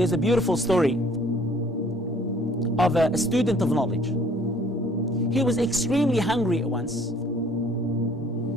there's a beautiful story of a, a student of knowledge. He was extremely hungry at once.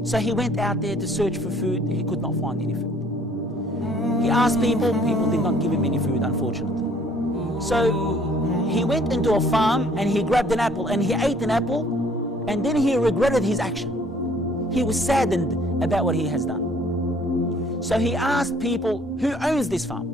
So he went out there to search for food. He could not find any food. He asked people, people did not give him any food, unfortunately. So he went into a farm and he grabbed an apple and he ate an apple and then he regretted his action. He was saddened about what he has done. So he asked people, who owns this farm?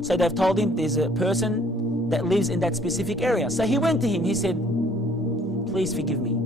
So they've told him there's a person that lives in that specific area. So he went to him, he said, please forgive me.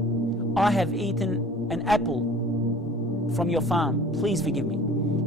I have eaten an apple from your farm. Please forgive me.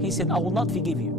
He said, I will not forgive you.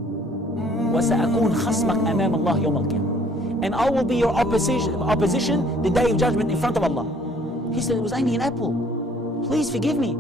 وَسَأَكُونْ خَصْمَكْ أَمَامَ اللَّهِ يَوْمَ الْقِيَامَةِ And I will be your opposition, opposition the day of judgment in front of Allah. He said, it was only an apple. Please forgive me.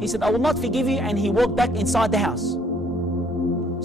He said, I will not forgive you. And he walked back inside the house.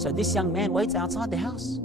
So this young man waits outside the house.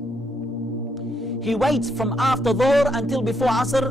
He waits from after Dhuhr until before Asr.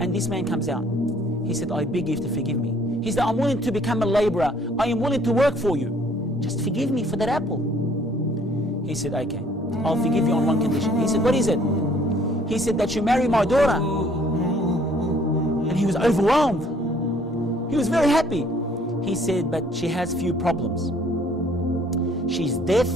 And this man comes out. He said, I beg you to forgive me. He said, I'm willing to become a laborer. I am willing to work for you. Just forgive me for that apple. He said, okay, I'll forgive you on one condition. He said, what is it? He said, that you marry my daughter. And he was overwhelmed. He was very happy. He said, but she has few problems. She's deaf,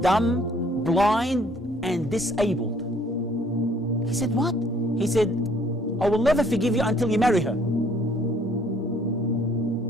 dumb, blind, and disabled. He said, what? He said, I will never forgive you until you marry her.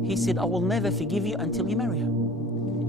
He said, I will never forgive you until you marry her.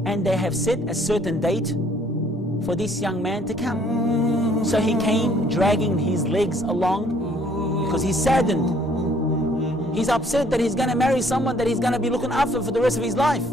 And they have set a certain date for this young man to come. So he came dragging his legs along because he's saddened. He's upset that he's going to marry someone that he's going to be looking after for the rest of his life.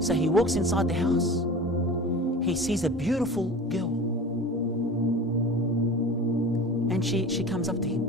So he walks inside the house. He sees a beautiful girl. And she, she comes up to him.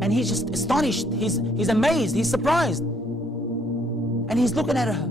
And he's just astonished. He's, he's amazed. He's surprised. And he's looking at her,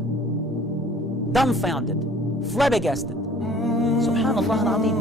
dumbfounded, flabbergasted. Subhanallah al-Azim.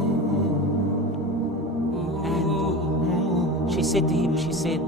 And she said to him, she said,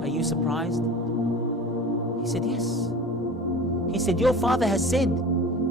are you surprised? He said, yes. He said, your father has said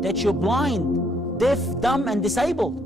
that you're blind, deaf, dumb, and disabled.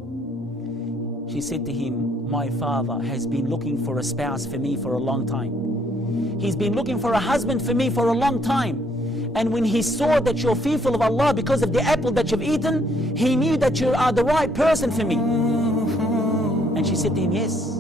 She said to him, my father has been looking for a spouse for me for a long time. He's been looking for a husband for me for a long time. And when he saw that you're fearful of Allah because of the apple that you've eaten, he knew that you are the right person for me. And she said to him, Yes,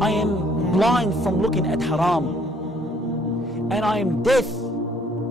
I am blind from looking at haram. And I am deaf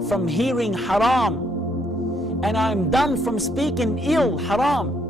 from hearing haram. And I am dumb from speaking ill haram.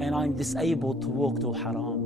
And I'm disabled to walk to haram.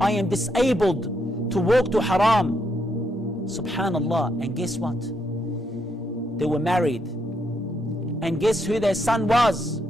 I am disabled to walk to haram. Subhanallah. And guess what? They were married. And guess who their son was?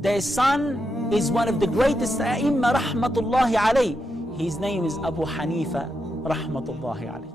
Their son is one of the greatest ai rahmatullahi alayh. His name is Abu Hanifa rahmatullahi alayh.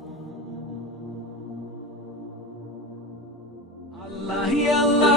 Allah Allah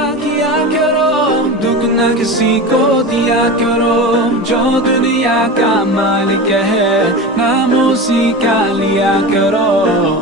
दुगना किसी को दिया करो, जो दुनिया का मालिक है नाम उसी का लिया करो?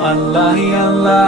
अल्लाह ही अल्लाह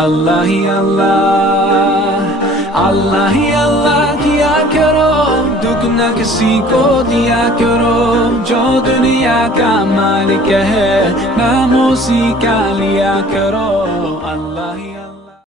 अल्लाह ही अल्लाह अल्लाह ही अल्लाह किया करो। दुगना किसी को दिया करो, जो दुनिया का मालिक है नाम उसी का लिया करो? अल्लाह ही